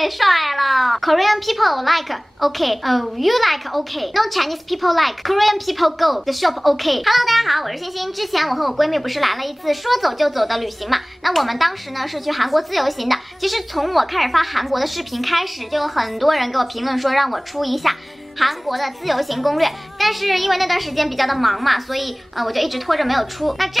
太帅了！Korean people like OK，哦，you like OK，No Chinese people like Korean people go the shop OK。Hello，大家好，我是欣欣。之前我和我闺蜜不是来了一次说走就走的旅行嘛？那我们当时呢是去韩国自由行的。其实从我开始发韩国的视频开始，就有很多人给我评论说让我出一下。韩国的自由行攻略，但是因为那段时间比较的忙嘛，所以呃我就一直拖着没有出。那这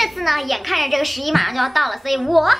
次呢，眼看着这个十一马上就要到了，所以我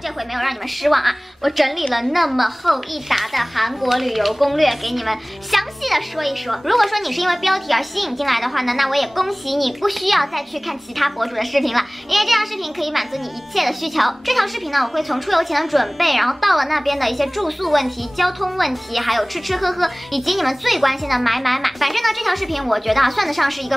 这回没有让你们失望啊！我整理了那么厚一沓的韩国旅游攻略给你们详细的说一说。如果说你是因为标题而吸引进来的话呢，那我也恭喜你，不需要再去看其他博主的视频了，因为这条视频可以满足你一切的需求。这条视频呢，我会从出游前的准备，然后到了那边的一些住宿问题、交通问题，还有吃吃喝喝，以及你们最关心的买买买，反正呢这。条视频我觉得啊，算得上是一个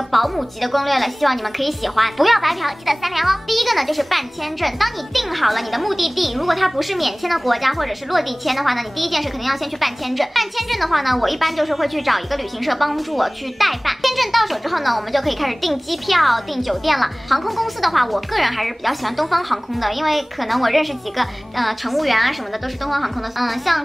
保姆级的攻略了，希望你们可以喜欢，不要白嫖，记得三连哦。第一个呢就是办签证，当你定好了你的目的地，如果它不是免签的国家或者是落地签的话呢，你第一件事肯定要先去办签证。办签证的话呢，我一般就是会去找一个旅行社帮助我去代办。签证到手之后呢，我们就可以开始订机票、订酒店了。航空公司的话，我个人还是比较喜欢东方航空的，因为可能我认识几个呃乘务员啊什么的都是东方航空的。嗯，像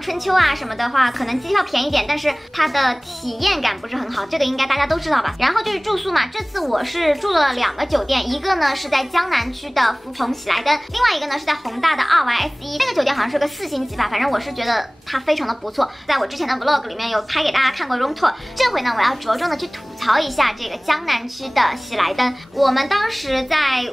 春秋啊什么的话，可能机票便宜点，但是它的体验感不是很好，这个应该大家都知道吧。然后就是住宿嘛，这次我是住了两个酒店，一个呢是在江南区的福朋喜来登，另外一个呢是在宏大的二 Y S 一。那个酒店好像是个四星级吧，反正我是觉得它非常的不错，在我之前的 Vlog 里面有拍给大家看过 room tour。这回呢，我要着重的去吐槽一下这个江南区的喜来登。我们当时在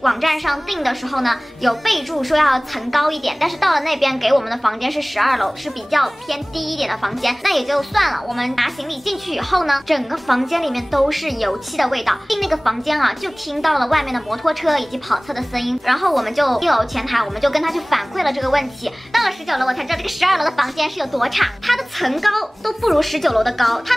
网站上订的时候呢，有备注说要层高一点，但是到了那边给我们的房间是十二楼，是比较偏低一点的房间，那也就算了。我们拿行李进去以后呢，整个房间里面都是。是油漆的味道。进那个房间啊，就听到了外面的摩托车以及跑车的声音。然后我们就一楼前台，我们就跟他去反馈了这个问题。到了十九楼，我才知道这个十二楼的房间是有多差，它的层高都不如十九楼的高。它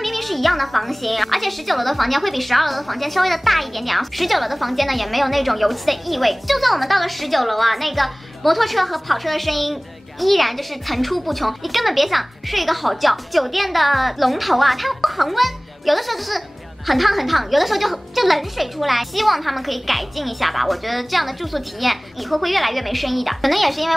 明明是一样的房型，而且十九楼的房间会比十二楼的房间稍微的大一点点啊。十九楼的房间呢，也没有那种油漆的异味。就算我们到了十九楼啊，那个摩托车和跑车的声音依然就是层出不穷，你根本别想睡一个好觉。酒店的龙头啊，它不恒温，有的时候就是。很烫很烫，有的时候就就冷水出来，希望他们可以改进一下吧。我觉得这样的住宿体验以后会越来越没生意的。可能也是因为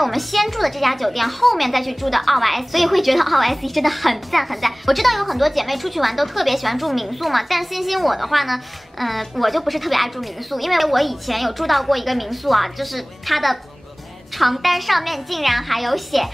我们先住的这家酒店，后面再去住的奥 Y S，所以会觉得奥 Y S 真的很赞很赞。我知道有很多姐妹出去玩都特别喜欢住民宿嘛，但星星我的话呢，嗯，我就不是特别爱住民宿，因为我以前有住到过一个民宿啊，就是它的床单上面竟然还有写。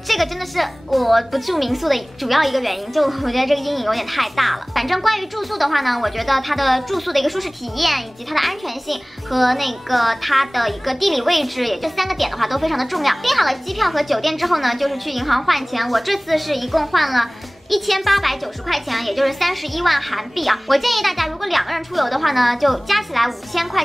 这个真的是我不住民宿的主要一个原因，就我觉得这个阴影有点太大了。反正关于住宿的话呢，我觉得它的住宿的一个舒适体验，以及它的安全性和那个它的一个地理位置，也这三个点的话都非常的重要。订好了机票和酒店之后呢，就是去银行换钱。我这次是一共换了。一千八百九十块钱，也就是三十一万韩币啊！我建议大家，如果两个人出游的话呢，就加起来五千块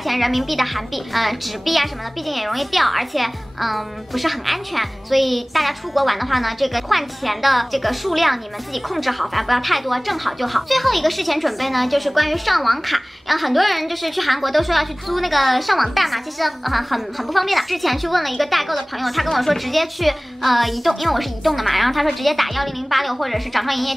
钱人民币的韩币，嗯，纸币啊什么的，毕竟也容易掉，而且嗯不是很安全，所以大家出国玩的话呢，这个换钱的这个数量你们自己控制好，反正不要太多，正好就好。最后一个事前准备呢，就是关于上网卡，然后很多人就是去韩国都说要去租那个上网蛋嘛，其实很很很不方便的。之前去问了一个代购的朋友，他跟我说直接去呃移动，因为我是移动的嘛，然后他说直接打幺零零八六或者是掌上。营业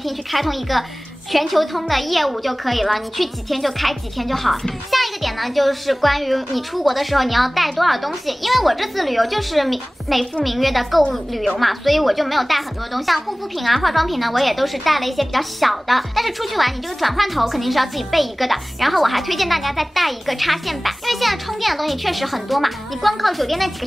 厅去开通一个。全球通的业务就可以了，你去几天就开几天就好。下一个点呢，就是关于你出国的时候你要带多少东西。因为我这次旅游就是美美富名曰的购物旅游嘛，所以我就没有带很多东西，像护肤品啊、化妆品呢，我也都是带了一些比较小的。但是出去玩，你这个转换头肯定是要自己备一个的。然后我还推荐大家再带一个插线板，因为现在充电的东西确实很多嘛，你光靠酒店那几个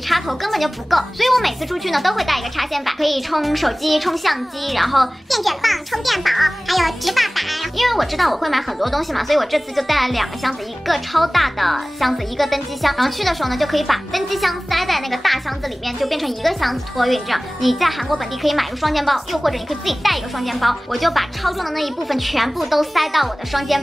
插头根本就不够。所以我每次出去呢，都会带一个插线板，可以充手机、充相机，然后电卷棒、充电宝，还有直发。因为我知道我会买很多东西嘛，所以我这次就带了两个箱子，一个超大的箱子，一个登机箱。然后去的时候呢，就可以把登机箱塞在那个大箱子里面，就变成一个箱子托运。这样你在韩国本地可以买一个双肩包，又或者你可以自己带一个双肩包。我就把超重的那一部分全部都塞到我的双肩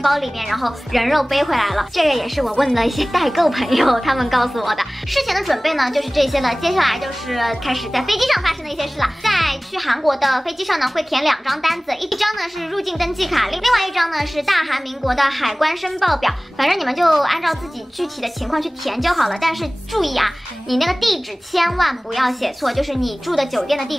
包里面，然后人肉背回来了。这个也是我问了一些代购朋友，他们告诉我的。事前的准备呢，就是这些了。接下来就是开始在飞机上发生的一些事了。在去韩国的飞机上呢，会填两张单子，一张呢是入境登记卡，另另外。一张呢是大韩民国的海关申报表，反正你们就按照自己具体的情况去填就好了。但是注意啊，你那个地址千万不要写错，就是你住的酒店的地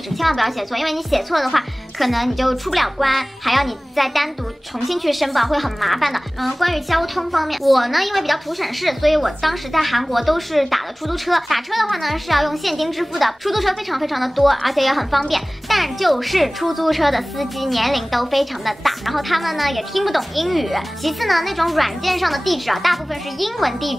址千万不要写错，因为你写错的话。可能你就出不了关，还要你再单独重新去申报，会很麻烦的。嗯，关于交通方面，我呢因为比较图省事，所以我当时在韩国都是打的出租车。打车的话呢是要用现金支付的，出租车非常非常的多，而且也很方便。但就是出租车的司机年龄都非常的大，然后他们呢也听不懂英语。其次呢，那种软件上的地址啊，大部分是英文地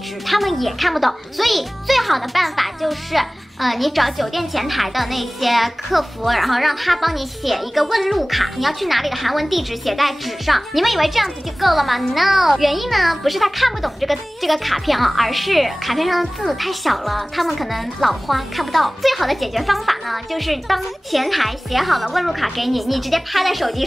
址，他们也看不懂。所以最好的办法就是。呃，你找酒店前台的那些客服，然后让他帮你写一个问路卡，你要去哪里的韩文地址写在纸上。你们以为这样子就够了吗？No，原因呢不是他看不懂这个这个卡片啊，而是卡片上的字太小了，他们可能老花看不到。最好的解决方法呢，就是当前台写好了问路卡给你，你直接拍在手机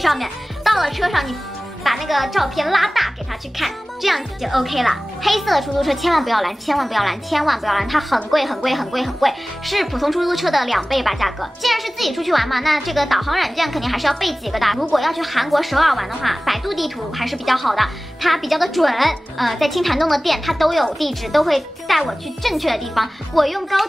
上面，到了车上你。把那个照片拉大给他去看，这样子就 OK 了。黑色的出租车千万不要拦，千万不要拦，千万不要拦，它很贵很贵很贵很贵，是普通出租车的两倍吧价格。既然是自己出去玩嘛，那这个导航软件肯定还是要备几个的。如果要去韩国首尔玩的话，百度地图还是比较好的。它比较的准，呃，在青潭洞的店它都有地址，都会带我去正确的地方。我用高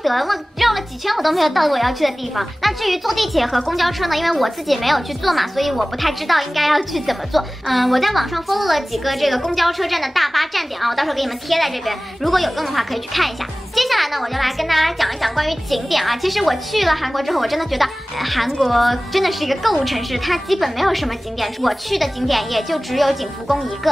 德，问绕了几圈我都没有到我要去的地方。那至于坐地铁和公交车呢？因为我自己没有去坐嘛，所以我不太知道应该要去怎么做。嗯，我在网上 follow 了几个这个公交车站的大巴站点啊，我到时候给你们贴在这边，如果有用的话可以去看一下。接下来呢，我就来跟大家讲一讲关于景点啊。其实我去了韩国之后，我真的觉得，韩国真的是一个购物城市，它基本没有什么景点。我去的景点也就只有景福宫一个，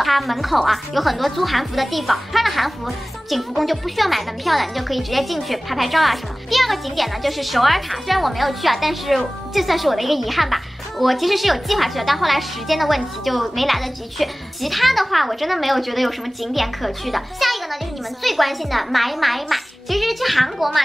它门口啊有很多租韩服的地方，穿了韩服，景福宫就不需要买门票了，你就可以直接进去拍拍照啊什么。第二个景点呢就是首尔塔，虽然我没有去啊，但是这算是我的一个遗憾吧。我其实是有计划去的，但后来时间的问题就没来得及去。其他的话，我真的没有觉得有什么景点可去的。下一个呢就是你们最关心的买买买。其实去韩国嘛。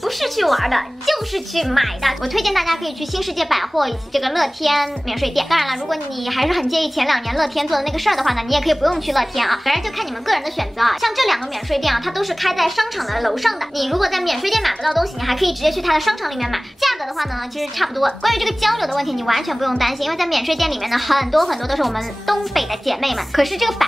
不是去玩的，就是去买的。我推荐大家可以去新世界百货以及这个乐天免税店。当然了，如果你还是很介意前两年乐天做的那个事儿的话呢，你也可以不用去乐天啊，反正就看你们个人的选择啊。像这两个免税店啊，它都是开在商场的楼上的。你如果在免税店买不到东西，你还可以直接去它的商场里面买。格的话呢，其实差不多。关于这个交流的问题，你完全不用担心，因为在免税店里面呢，很多很多都是我们东北的姐妹们。可是这个百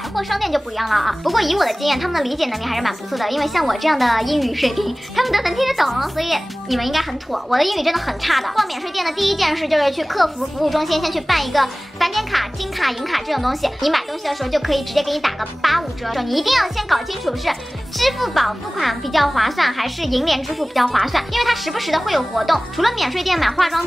货商店就不一样了啊。不过以我的经验，他们的理解能力还是蛮不错的，因为像我这样的英语水平，他们都能听得懂，所以你们。应该很妥，我的英语真的很差的。逛免税店的第一件事就是去客服服务中心先去办一个返点卡、金卡、银卡这种东西，你买东西的时候就可以直接给你打个八五折。你一定要先搞清楚是支付宝付款比较划算，还是银联支付比较划算，因为它时不时的会有活动。除了免免税店买化妆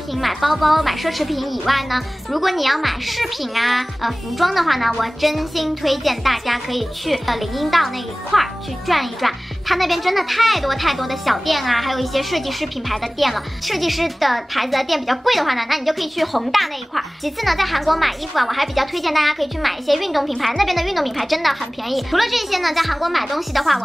品、买包包、买奢侈品以外呢，如果你要买饰品啊、呃服装的话呢，我真心推荐大家可以去呃林荫道那一块儿去转一转。它那边真的太多太多的小店啊，还有一些设计师品牌的店了。设计师的牌子的店比较贵的话呢，那你就可以去宏大那一块。其次呢，在韩国买衣服啊，我还比较推荐大家可以去买一些运动品牌，那边的运动品牌真的很便宜。除了这些呢，在韩国买东西的话，我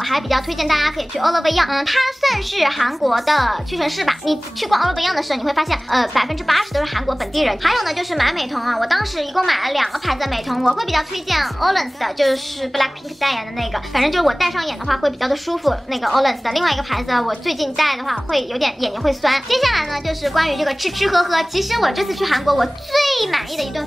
还比较推荐大家可以去 Olive Young，嗯，它算是韩国的屈臣氏吧。你去逛 Olive Young 的时候，你会发现，呃，百分之八十都是韩国本地人。还有呢，就是买美瞳啊，我当时一共买了两个牌子的美瞳，我会比较推荐 Olens 的，就是 Black Pink 代言的那个，反正就是我戴上眼的话会比较的舒服，那个 Olens 的。另外一个牌子，我最近戴的话会有点眼睛会酸。接下来呢，就是关于这个吃吃喝喝。其实我这次去韩国，我最最满意的一顿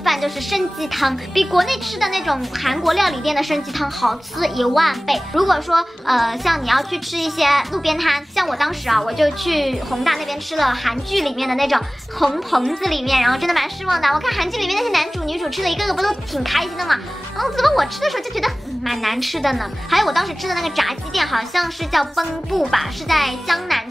饭就是参鸡汤，比国内吃的那种韩国料理店的参鸡汤好吃一万倍。如果说呃，像你要去吃一些路边摊，像我当时啊，我就去宏大那边吃了韩剧里面的那种红棚子里面，然后真的蛮失望的。我看韩剧里面那些男主女主吃的一个个不都挺开心的吗？嗯，怎么我吃的时候就觉得蛮难吃的呢？还有我当时吃的那个炸鸡店，好像是叫崩布吧，是在江南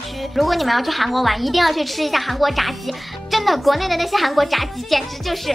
区。如果你们要去韩国玩，一定要去吃一下韩国炸鸡，真的，国内的那些韩国炸鸡简直就是。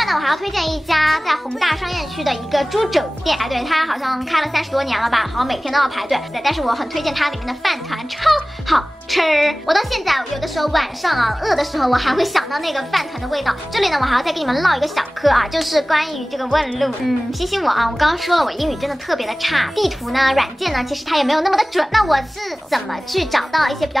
另外呢，我还要推荐一家在宏大商业区的一个猪肘店，排队，它好像开了三十多年了吧，好像每天都要排队。对，但是我很推荐它里面的饭团，超好。吃，我到现在有的时候晚上啊饿的时候，我还会想到那个饭团的味道。这里呢，我还要再给你们唠一个小嗑啊，就是关于这个问路。嗯，星星我啊，我刚刚说了我英语真的特别的差，地图呢软件呢其实它也没有那么的准。那我是怎么去找到一些比较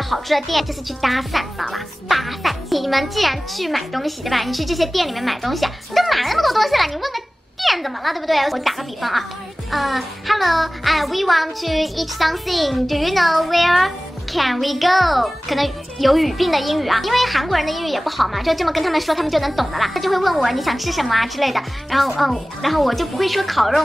好吃的店？就是去搭讪，知道吧？搭讪。你们既然去买东西对吧？你去这些店里面买东西，你都买了那么多东西了，你问个店怎么了，对不对？我打个比方啊，呃，Hello，I we want to eat something. Do you know where? Can we go？可能有语病的英语啊，因为韩国人的英语也不好嘛，就这么跟他们说，他们就能懂的啦。他就会问我你想吃什么啊之类的，然后哦，然后我就不会说烤肉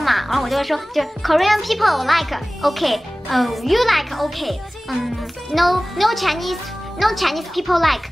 嘛，然后我就会说就 Korean people like OK，哦 you like OK，嗯 no no Chinese no Chinese people like。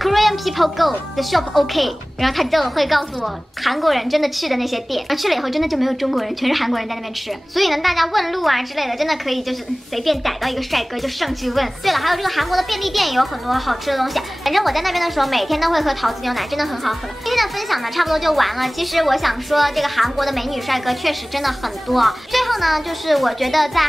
Korean people go the shop OK，然后他就会告诉我韩国人真的去的那些店，然后去了以后真的就没有中国人，全是韩国人在那边吃。所以呢，大家问路啊之类的，真的可以就是随便逮到一个帅哥就上去问。对了，还有这个韩国的便利店也有很多好吃的东西。反正我在那边的时候，每天都会喝桃子牛奶，真的很好喝。今天的分享呢，差不多就完了。其实我想说，这个韩国的美女帅哥确实真的很多。最后呢，就是我觉得在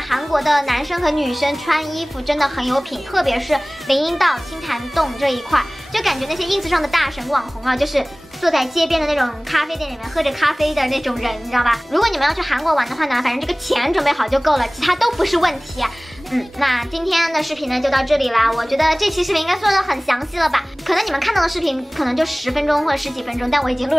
韩国的男生和女生穿衣服真的很有品，特别是林荫道、青潭洞这一块。就感觉那些 ins 上的大神网红啊，就是坐在街边的那种咖啡店里面喝着咖啡的那种人，你知道吧？如果你们要去韩国玩的话呢，反正这个钱准备好就够了，其他都不是问题。嗯，那今天的视频呢就到这里啦。我觉得这期视频应该说的很详细了吧？可能你们看到的视频可能就十分钟或者十几分钟，但我已经录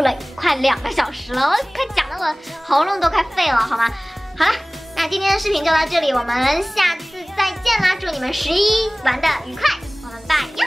了快两个小时了，我快讲的我喉咙都快废了，好吗？好了，那今天的视频就到这里，我们下次再见啦！祝你们十一玩的愉快，我们拜呀！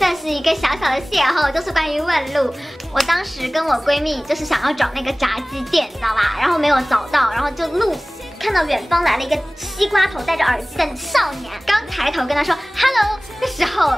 算是一个小小的邂逅，就是关于问路。我当时跟我闺蜜就是想要找那个炸鸡店，你知道吧？然后没有找到，然后就路看到远方来了一个西瓜头戴着耳机的少年，刚抬头跟他说 hello 的时候，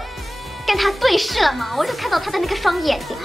跟他对视了嘛，我就看到他的那个双眼睛，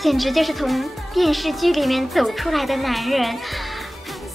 简直就是从电视剧里面走出来的男人。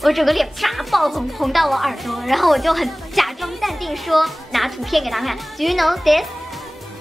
我整个脸啪爆红，红到我耳朵，然后我就很假装淡定说，拿图片给他看，Do you know this？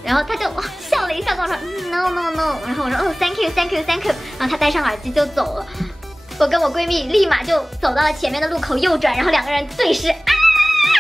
然后他就笑了一笑，跟我说，no no no。然后我说，哦，thank you thank you thank you。然后他戴上耳机就走了。我跟我闺蜜立马就走到了前面的路口，右转，然后两个人对视，啊，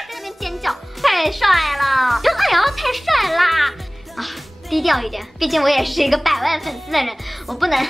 在那边尖叫，太帅了！就哎呀，太帅啦！啊，低调一点，毕竟我也是一个百万粉丝的人，我不能，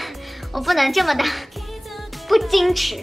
我不能这么的不矜持。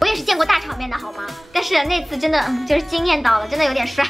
我也是见过大场面的好吗？但是那次真的，嗯，就是惊艳到了，真的有点帅。